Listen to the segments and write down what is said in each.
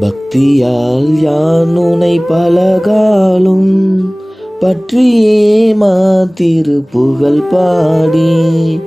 பக்தியால் யான் உனை பலகாலும் பற்றியே மாத்திரு புகழ் பாடி.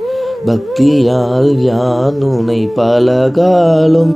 பக்தியால் யான் உனை பலகாலும்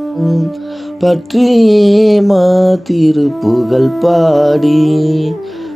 பற்றியே மாத்திரு புகழ் பாடி.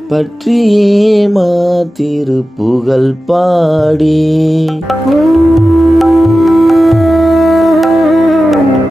பற்றியே மாத்திரு புகழ் பாடி.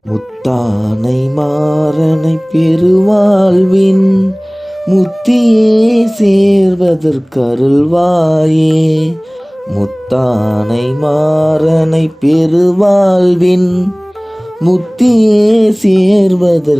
முத்தானை மாறனை பெருவாழ்வின் முத்தியே சேர்வதற்கருள்வாயே முத்தானை மாறனை பெருவாழ்வின் முத்தியே சேர்வதற்கருள்வாயே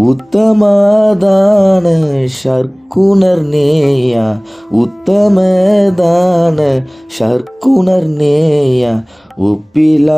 உத்தமதான ஷர்க்குணர் நேயா உத்தமதான ஷர்க்குணர் நேயா உப்பிலாமாமணி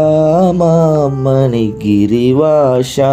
கிரிவாஷா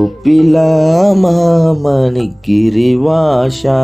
உப்பிலாமாமணி கிரிவாஷா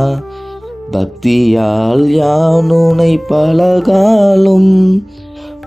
பக்தியால் யானுனை பலகாலும்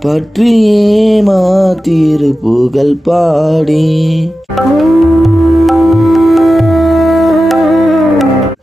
பற்றியே மாத்திரு புகழ் பாடி.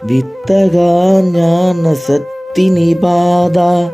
வித்தகா ஞான சக்தி நிபாதா.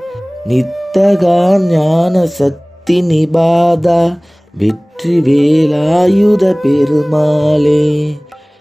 நித்தகா ஞான சக்தி நிபாதா. வெற்றி வேலாயுத பெருமாளே.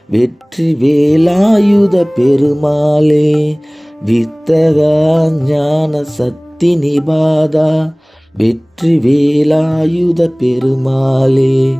வெற்றி வேலாயுத பெருமாளே. வித்தகா ஞான சக்தி நிபாதா. வெற்றி வேலாயுத பெருமாளே.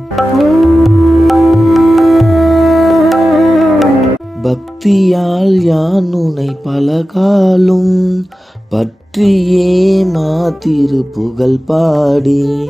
பக்தியால் யான் உனை பலகாலும் பற்றியே மாத்திரு புகழ் பாடி.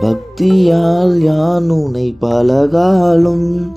பக்தியால் யான் உனை பலகாலும்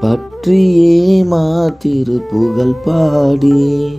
பற்றியே மாத்திரு புகழ் பாடி.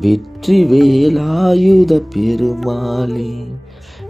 வெற்றி வேலாயுத பெருமாளே.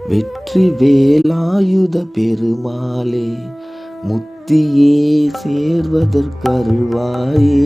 வெற்றி வேலாயுத பெருமாளே முத்தியே சேர்வதற்கருள்வாயே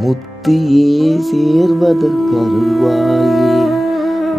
முத்தியே சேர்வதற்கருள்வாயே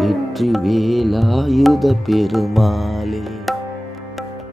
வெற்றி வேலாயுத பெருமாளே.